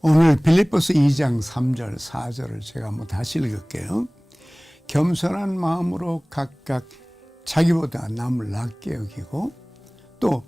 오늘 빌립보스 2장 3절 4절을 제가 한번 다시 읽을게요. 겸손한 마음으로 각각 자기보다 남을 낮게 여기고 또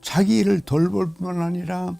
자기 일을 돌볼 뿐 아니라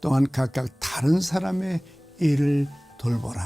또한 각각 다른 사람의 일을 돌보라.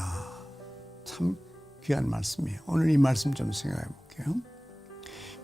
참 귀한 말씀이에요. 오늘 이 말씀 좀 생각해 볼게요.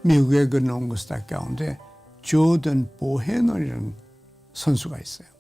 미국의 그 농구 스타 가운데 조던 보헤넌이라는 선수가 있어요.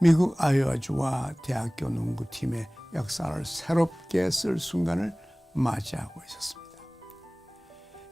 미국 아이오와주와 대학교 농구팀의 역사를 새롭게 쓸 순간을 맞이하고 있었습니다.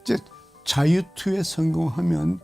이제 자유투에 성공하면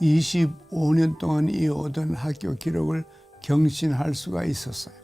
25년 동안 이어오던 학교 기록을 경신할 수가 있었어요.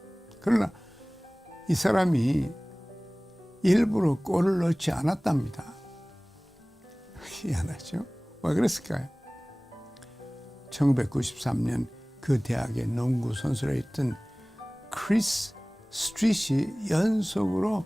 그러나 이 사람이 일부러 골을 넣지 않았답니다. 희한하죠? 왜 그랬을까요? 1993년 그 대학의 농구 선수로 있던 크리스 스트릿이 연속으로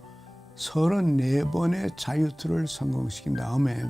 34번의 자유투를 성공시킨 다음에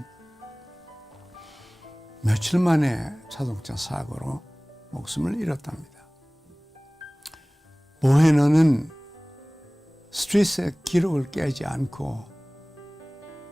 며칠 만에 자동차 사고로 목숨을 잃었답니다. 보헤너는 스트릿의 기록을 깨지 않고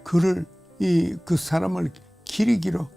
그를 이 그 사람을 기리기로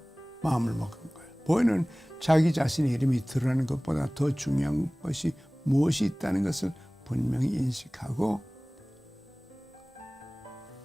마음을 먹은 거예요. 보헤너는 자기 자신의 이름이 드러나는 것보다 더 중요한 것이 무엇이 있다는 것을 분명히 인식하고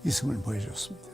이승을 보여줬습니다.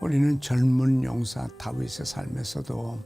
우리는 젊은 용사 다윗의 삶에서도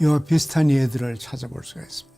이와 비슷한 예들을 찾아볼 수가 있습니다.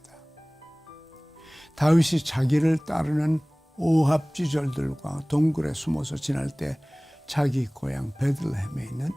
다윗이 자기를 따르는 오합지졸들과 동굴에 숨어서 지날 때 자기 고향 베들레헴에 있는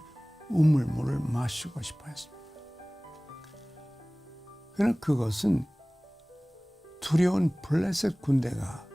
우물물을 마시고 싶어 했습니다. 그러나 그것은 두려운 블레셋 군대가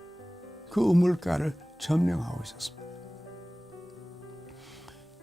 그 우물가를 점령하고 있었습니다.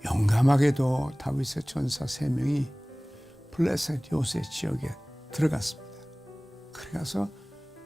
용감하게도 다윗의 전사 세 명이 블레셋 요새 지역에 들어갔습니다. 그래서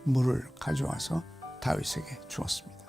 물을 가져와서 다윗에게 주었습니다.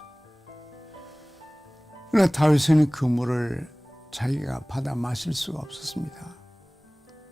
그러나 다윗은 그 물을 자기가 받아 마실 수가 없었습니다.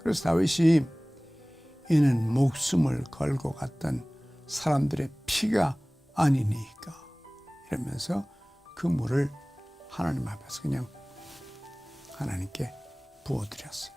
그래서 다윗이 이는 목숨을 걸고 갔던 사람들의 피가 아니니까 이러면서 그 물을 하나님 앞에서 그냥 하나님께 부어드렸어요.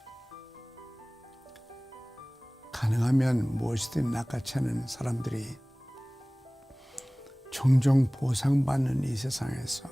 가능하면 무엇이든 낚아채 는 사람들이 종종 보상받는 이 세상에서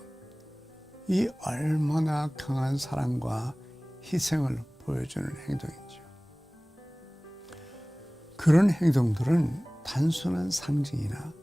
이 얼마나 강한 사랑과 희생을 보여주는 행동이죠. 그런 행동들은 단순한 상징이나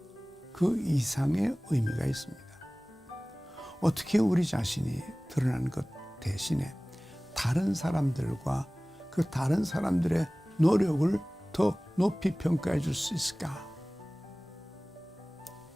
그 이상의 의미가 있습니다. 어떻게 우리 자신이 드러난 것 대신에 다른 사람들과 그 다른 사람들의 노력을 더 높이 평가해 줄 수 있을까?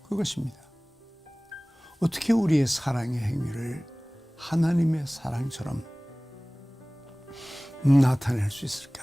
그것입니다. 어떻게 우리의 사랑의 행위를 하나님의 사랑처럼 나타낼 수 있을까?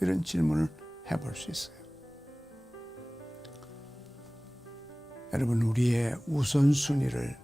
이런 질문을 해볼 수 있어요. 여러분, 우리의 우선순위를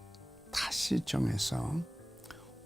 다시 정해서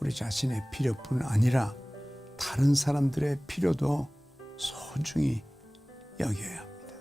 우리 자신의 필요뿐 아니라 다른 사람들의 필요도 소중히 여겨야 합니다.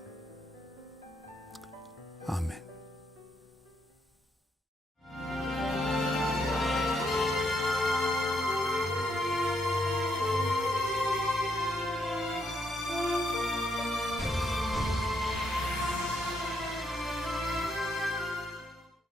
아멘.